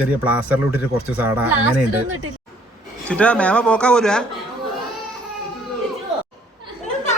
ചെറിയ പ്ലാസ്റ്ററിലിട്ടിട്ട് കുറച്ച് സാട അങ്ങനെയുണ്ട്. ചുറ്റാ മേമ പോക്കാ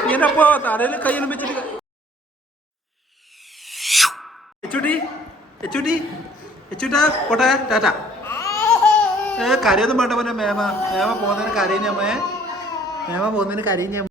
ഇങ്ങനപ്പോ തലയിൽ കയ്യിലും വെച്ചിട്ട് എച്ചുട്ടി എച്ചുട്ടി എച്ചുട്ടാ പോട്ടെ ടാറ്റ. ഏ കരയൊന്നും വേണ്ട പോലെ മേമ. മേമ പോകുന്നതിന് കരയുന്നമ്മേ മേമ പോകുന്നതിന് കരയുന്ന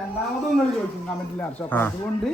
രണ്ടാമതൊന്നും ചോദിച്ചു കമന്റിൽ അർച്ചോ അതുകൊണ്ട്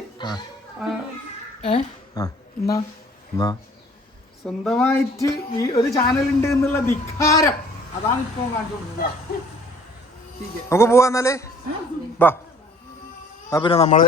ഏ എന്നാ? എന്നാ സ്വന്തമായിട്ട് ഈ- ഒരു ചാനൽ ഉണ്ട് എന്നുള്ള ധിക്കാരം. അതാണ് ഇപ്പൊ നമുക്ക് പോവാന്നാലേ വാ. ബാ പിന്നെ നമ്മൾ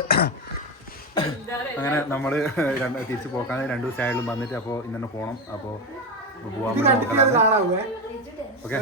അങ്ങനെ നമ്മൾ രണ്ട് തിരിച്ച് പോക്കാൻ രണ്ടു ദിവസമായാലും വന്നിട്ട് അപ്പോൾ ഇന്നെ പോണം. അപ്പോൾ പോവാൻ ഓക്കെ.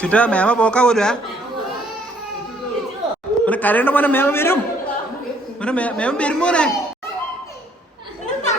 ചുറ്റാ മേമ പോക്കാ പോരുവേ. കരയേണ്ട പോലെ മേമ വരും. മേമ വരും പോലെ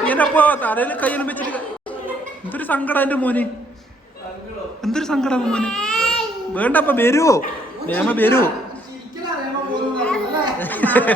ഇങ്ങനപ്പോ തലയിൽ കയ്യിലും വെച്ചിട്ട് എന്തൊരു സങ്കടം എന്റെ മോന്. എന്തൊരു സങ്കടം മോന്. വേണ്ടപ്പ വരുവോ മേമ വരുവോ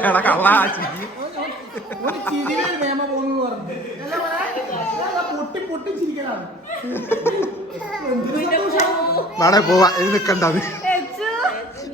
എടാ കള്ളാ ചിരി? നാളെ പോവാ. ഇത് നിക്കണ്ട അത്. എച്ചു,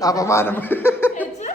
അപമാനം. എച്ചു,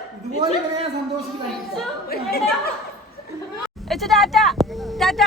എച്ചു ടാറ്റ ടാറ്റ.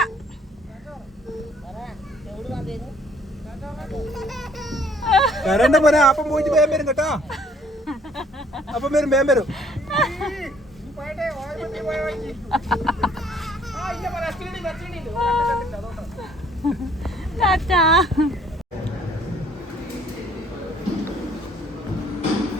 വരണ്ട പോലെ അപ്പം പോയിട്ട് വേഗം വരും കേട്ടോ. അപ്പം വരും വേഗം വരും.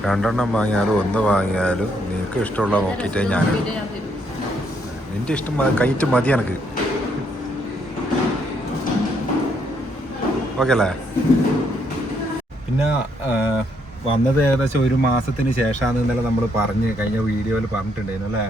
രണ്ടെണ്ണം വാങ്ങിയാലും ഒന്ന് വാങ്ങിയാലും നിനക്ക് ഇഷ്ടമുള്ള നോക്കിയിട്ടേ ഞാൻ നിന്റെ ഇഷ്ടം കൈറ്റ് മതി എനക്ക്. ഓക്കെ അല്ലേ? പിന്നെ വന്നത് ഏകദേശം ഒരു മാസത്തിന് ശേഷമാണ് ഇന്നലെ നമ്മൾ പറഞ്ഞ് കഴിഞ്ഞ വീഡിയോയിൽ പറഞ്ഞിട്ടുണ്ടായിരുന്നു അല്ലേ?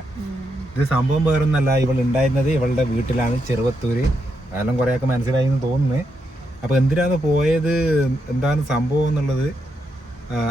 ഇത് സംഭവം വേറൊന്നല്ല ഇവൾ ഉണ്ടായിരുന്നത് ഇവളുടെ വീട്ടിലാണ് ചെറുവത്തൂര്. അതെല്ലാം കുറേയൊക്കെ മനസ്സിലായി എന്ന് തോന്നുന്നു. അപ്പോൾ എന്തിനാണ് പോയത്? എന്താണ് സംഭവം എന്നുള്ളത്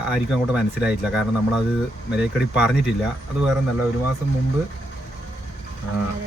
ആയിരിക്കും അങ്ങോട്ട് മനസ്സിലായിട്ടില്ല. കാരണം നമ്മളത് മര്യാദക്കടി പറഞ്ഞിട്ടില്ല. അത് വേറെ ഒന്നല്ല ഒരു മാസം മുമ്പ്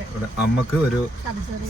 ഇവിടെ അമ്മയ്ക്ക് ഒരു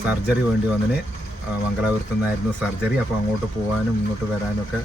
സർജറി വേണ്ടി വന്നതിന് ആ, മംഗലാപുരത്തു നിന്നായിരുന്നു സർജറി. അപ്പോൾ അങ്ങോട്ട് പോകാനും ഇങ്ങോട്ട് വരാനും ഒക്കെ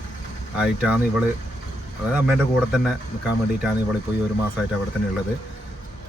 ആയിട്ടാണ് ഇവൾ അതായത് അമ്മേന്റെ കൂടെ തന്നെ നിൽക്കാൻ വേണ്ടിയിട്ടാണ് ഇവളിപ്പോൾ ഈ ഒരു മാസമായിട്ട് അവിടെ തന്നെ ഉള്ളത്.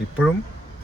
ഇപ്പോഴും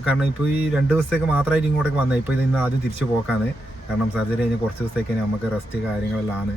കാരണം ഇപ്പോൾ ഈ രണ്ട് ദിവസത്തേക്ക് മാത്രമായിട്ട് ഇങ്ങോട്ടേക്ക് വന്നത് ഇപ്പോൾ ഇത് ഇന്ന് ആദ്യം തിരിച്ചു പോക്കാണ്. കാരണം സർജറി കഴിഞ്ഞ് കുറച്ച് ദിവസത്തേക്ക് നമുക്ക് റെസ്റ്റ് കാര്യങ്ങളെല്ലാം ആണ്.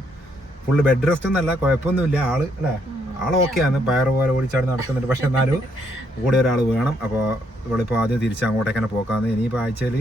ഫുള്ള് ബെഡ് റെസ്റ്റ് ഒന്നല്ല കുഴപ്പമൊന്നുമില്ല. ആൾ അല്ലേ? ആൾ ഓക്കെയാണ്. പയർ പോലെ ഓടിച്ചാടി നടക്കുന്നുണ്ട്. പക്ഷെ എന്നാലും കൂടെ ഒരാൾ വേണം. അപ്പോൾ ഇവളിപ്പോൾ ആദ്യം തിരിച്ച് അങ്ങോട്ടേക്ക് തന്നെ പോക്കാന്ന്. ഇനിയിപ്പോൾ ആഴ്ചയിൽ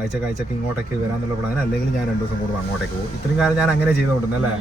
ആഴ്ച കാഴ്ചക്ക് ഇങ്ങോട്ടേക്ക് വരാന്നുള്ള പ്ലാൻ അല്ലെങ്കിൽ ഞാൻ രണ്ടു ദിവസം കൂടുമ്പോൾ അങ്ങോട്ടേക്ക് പോകും. ഇത്രയും കാലം ഞാൻ അങ്ങനെ ചെയ്തുകൊണ്ടിരുന്നല്ലേ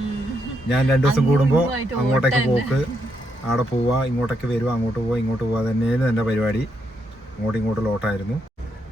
ഞാൻ രണ്ടു ദിവസം കൂടുമ്പോൾ അങ്ങോട്ടേക്ക് പോക്ക്. അവിടെ പോവുക ഇങ്ങോട്ടേക്ക് വരിക അങ്ങോട്ട് പോവുക ഇങ്ങോട്ട് പോവുക തന്നെയായിരുന്നു എന്റെ പരിപാടി. അങ്ങോട്ടും ഇങ്ങോട്ടും ലോട്ടായിരുന്നു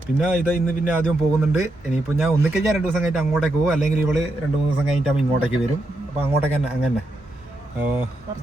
പിന്നെ ഇത് ഇന്ന് പിന്നെ ആദ്യം പോകുന്നുണ്ട്. ഇനിയിപ്പോൾ ഞാൻ ഒന്നിക്കഴിഞ്ഞാൽ രണ്ട് ദിവസം കഴിഞ്ഞിട്ട് അങ്ങോട്ടേക്ക് പോകും. അല്ലെങ്കിൽ ഇവൾ രണ്ട് മൂന്ന് ദിവസം കഴിഞ്ഞിട്ടാകുമ്പോൾ ഇങ്ങോട്ടേക്ക് വരും. അപ്പോൾ അങ്ങോട്ടേക്ക് തന്നെ അങ്ങനെ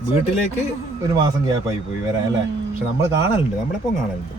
വീട്ടിലേക്ക് ഒരു മാസം ഗ്യാപ്പായി പോയി വരാൻ അല്ലേ? പക്ഷെ നമ്മൾ കാണലുണ്ട് നമ്മളെപ്പോ കാണലുണ്ട്.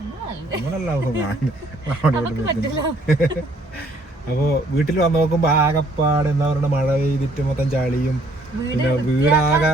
നമ്മളെല്ലാവർക്കും കാണുന്നുണ്ട് അപ്പോൾ വീട്ടിൽ വന്ന് നോക്കുമ്പോൾ ആകപ്പാട് എന്താ പറയുക മഴ പെയ്തിട്ട് മൊത്തം ചളിയും പിന്നെ വീടാകെ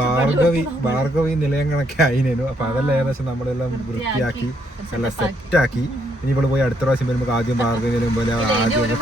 ഭാർഗവി ഭാർഗവി നിലയങ്ങളൊക്കെ ആയിനേനു. അപ്പൊ അതെല്ലാം ഏകദേശം നമ്മളെല്ലാം വൃത്തിയാക്കി നല്ല സെറ്റാക്കി ഇനി ഇവിടെ പോയി അടുത്ത പ്രാവശ്യം വരുമ്പോൾ ആദ്യം ഭാർഗവി നിലയം പോലെ ആദ്യം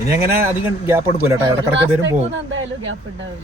ഇനി അങ്ങനെ അധികം ഗ്യാപ്പ് എടുക്കൂല കേട്ടോ ഇടക്കിടക്ക് വരും പോകും.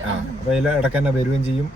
ആ അപ്പൊ അതിൽ ഇടയ്ക്ക് തന്നെ വരികയും ചെയ്യും.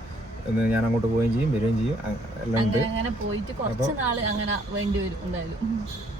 ഞാൻ അങ്ങോട്ട് പോവുകയും ചെയ്യും വരികയും ചെയ്യും. എല്ലാം ഉണ്ട്.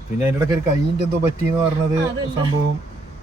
പിന്നെ അതിന്റെ ഇടയ്ക്ക് ഒരു കൈയിന്റെ എന്തോ പറ്റിയെന്ന് പറഞ്ഞത് സംഭവം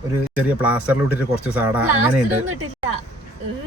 ഒരു ചെറിയ പ്ലാസ്റ്ററിൽ ഇട്ടിട്ട് കുറച്ച് സാട അങ്ങനെയുണ്ട്.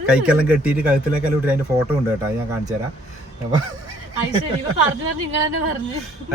കൈക്കെല്ലാം കെട്ടിയിട്ട് കഴുത്തിലേക്കെല്ലാം ഇട്ടിട്ട് അതിന്റെ ഫോട്ടോ ഉണ്ട് കേട്ടോ. ഞാൻ കാണിച്ചു തരാം അപ്പൊ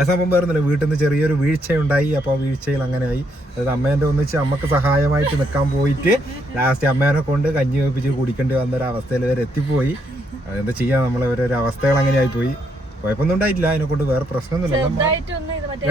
സംഭവം വേറൊന്നുമില്ല. വീട്ടിൽ നിന്ന് ചെറിയൊരു വീഴ്ച ഉണ്ടായി അപ്പോൾ ആ വീഴ്ചയിൽ അങ്ങനെ ആയി അതായത് അമ്മേന്റെ ഒന്നിച്ച് അമ്മയ്ക്ക് സഹായമായിട്ട് നിൽക്കാൻ പോയിട്ട് ലാസ്റ്റ് അമ്മേനെ കൊണ്ട് കഞ്ഞി വെപ്പിച്ച് കുടിക്കേണ്ടി വന്ന ഒരു അവസ്ഥയിൽ വരെ എത്തിപ്പോയി. അതെന്താ ചെയ്യാ? നമ്മളെ ഒരു അവസ്ഥകൾ അങ്ങനെ ആയിപ്പോയി കുഴപ്പമൊന്നും ഉണ്ടായിട്ടില്ല. അതിനെ കൊണ്ട് വേറെ പ്രശ്നമൊന്നുമില്ല.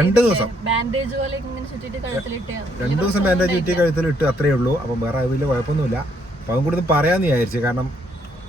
രണ്ട് ദിവസം. രണ്ട് ദിവസം ബാൻഡേജ് ചുറ്റി കഴുത്തിൽ ഇട്ട് അത്രേ ഉള്ളൂ. അപ്പം വേറെ വലിയ കുഴപ്പമൊന്നുമില്ല. അപ്പം അതും കൂടുതൽ പറയാമെന്ന് വിചാരിച്ചു. കാരണം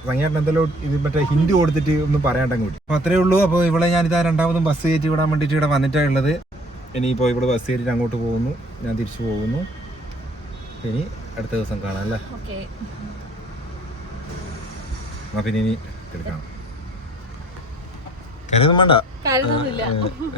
സംഗേട്ടൻ എന്തെല്ലോ ഇത് മറ്റേ ഹിന്ദി കൊടുത്തിട്ട് ഒന്നും പറയാണ്ടെങ്കിൽ കൂടി അപ്പോൾ അത്രേ ഉള്ളൂ. അപ്പോൾ ഇവിടെ ഞാൻ ഇതാ രണ്ടാമതും ബസ് കയറ്റി വിടാൻ വേണ്ടിയിട്ട് ഇവിടെ വന്നിട്ടാണ് ഉള്ളത്. ഇനിയിപ്പോൾ ഇവിടെ ബസ് കയറ്റിട്ട് അങ്ങോട്ട് പോകുന്നു. ഞാൻ തിരിച്ചു പോകുന്നു. ഇനി അടുത്ത ദിവസം കാണാം അല്ലേ? എന്നാ പിന്നെ ഇനി എടുക്കണം കരുതും വേണ്ട.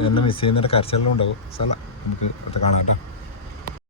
എന്നെ മിസ് ചെയ്യുന്ന കരച്ചെല്ലാം ഉണ്ടാവും സല നമുക്ക് അടുത്ത കാണാം കേട്ടോ.